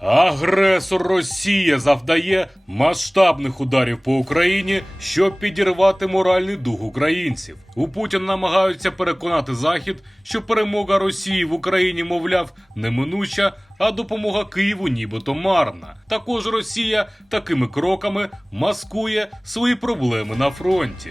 Агресор Росія завдає масштабних ударів по Україні, щоб підірвати моральний дух українців. У Путін намагаються переконати Захід, що перемога Росії в Україні, мовляв, неминуча, а допомога Києву нібито марна. Також Росія такими кроками маскує свої проблеми на фронті.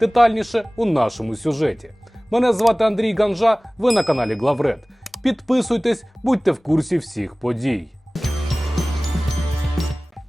Детальніше у нашому сюжеті. Мене звати Андрій Ганжа. Ви на каналі Главред. Підписуйтесь, будьте в курсі всіх подій.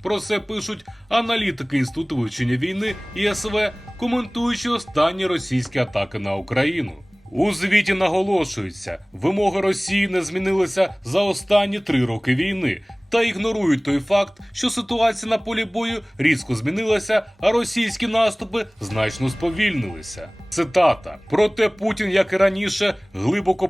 Про це пишуть аналітики Інституту вивчення війни ІСВ, коментуючи останні російські атаки на Україну. У звіті наголошується, вимоги Росії не змінилися за останні три роки війни. Та ігнорують той факт, що ситуація на полі бою різко змінилася, а російські наступи значно сповільнилися. Цитата: проте Путін, як і раніше, глибоко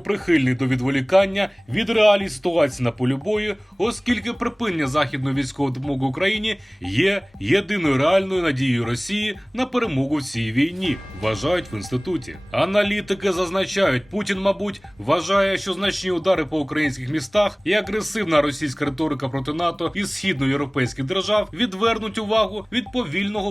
прихильний до відволікання від реалій ситуації на полі бою, оскільки припинення західної військової допомоги Україні є єдиною реальною надією Росії на перемогу в цій війні, вважають в інституті. Аналітики зазначають, Путін, мабуть, вважає, що значні удари по українських містах і агресивна російська риторика проти НАТО і східноєвропейських держав відвернуть увагу від повільного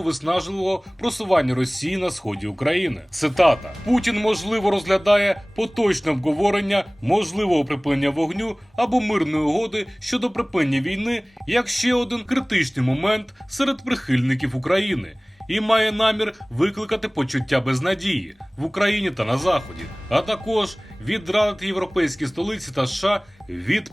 виснажливого просування Росії на сході України. Цитата: Путін можливо розглядає поточне обговорення можливого припинення вогню або мирної угоди щодо припинення війни як ще один критичний момент серед прихильників України. І має намір викликати почуття безнадії в Україні та на Заході, а також відрадити європейські столиці та США від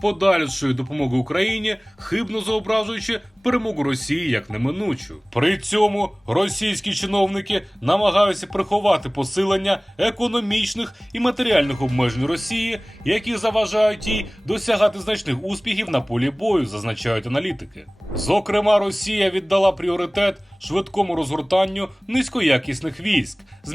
подальшої допомоги Україні, хибно зображуючи перемогу Росії як неминучу. При цьому російські чиновники намагаються приховати посилення економічних і матеріальних обмежень Росії, які заважають їй досягати значних успіхів на полі бою, зазначають аналітики. Зокрема, Росія віддала пріоритет швидкому розгортанню низькоякісних військ з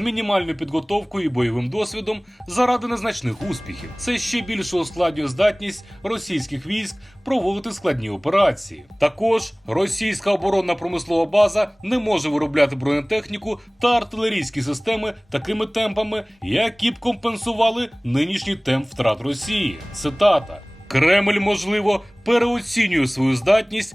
мінімальною підготовкою і бойовим досвідом заради незначних успіхів. Це ще більше ускладнює здатність російських військ проводити складні операції. Також російська оборонна промислова база не може виробляти бронетехніку та артилерійські системи такими темпами, які б компенсували нинішній темп втрат Росії. Цитата. Кремль, можливо, переоцінює свою здатність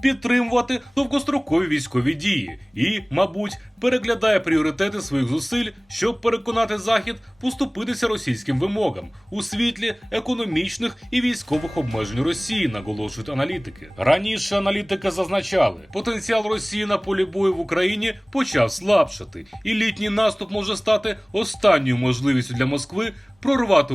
підтримувати довгострокові військові дії і, мабуть, переглядає пріоритети своїх зусиль, щоб переконати Захід поступитися російським вимогам у світлі економічних і військових обмежень Росії, наголошують аналітики. Раніше аналітики зазначали, потенціал Росії на полі бою в Україні почав слабшати, і літній наступ може стати останньою можливістю для Москви прорвати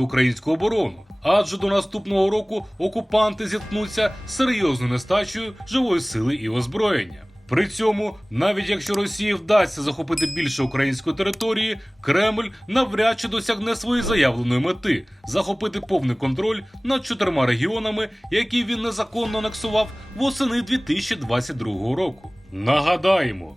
українську оборону. Адже до наступного року окупанти зіткнуться серйозною нестачею живої сили і озброєння. При цьому, навіть якщо Росії вдасться захопити більше української території, Кремль навряд чи досягне своєї заявленої мети захопити повний контроль над чотирма регіонами, які він незаконно анексував восени 2022 року. Нагадаємо.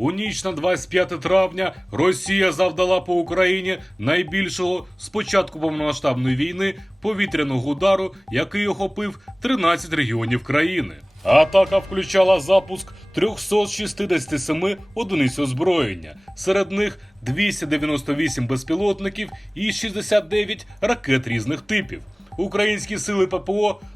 У ніч на 25 травня Росія завдала по Україні найбільшого з початку повномасштабної війни повітряного удару, який охопив 13 регіонів країни. Атака включала запуск 367 одиниць озброєння, серед них 298 безпілотників і 69 ракет різних типів. Українські сили ППО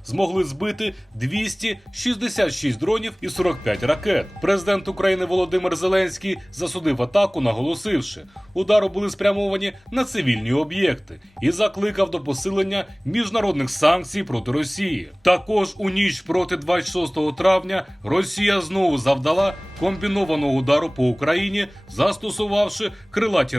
змогли збити 266 дронів і 45 ракет. Президент України Володимир Зеленський засудив атаку, наголосивши, удари були спрямовані на цивільні об'єкти і закликав до посилення міжнародних санкцій проти Росії. Також у ніч проти 26 травня Росія знову завдала комбінованого удару по Україні, застосувавши крилаті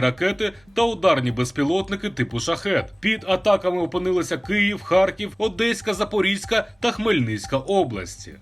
ракети та ударні безпілотники типу шахет. Під атаками опинилися Київ, Харків, Одеська, Запорізька та Хмельницька області.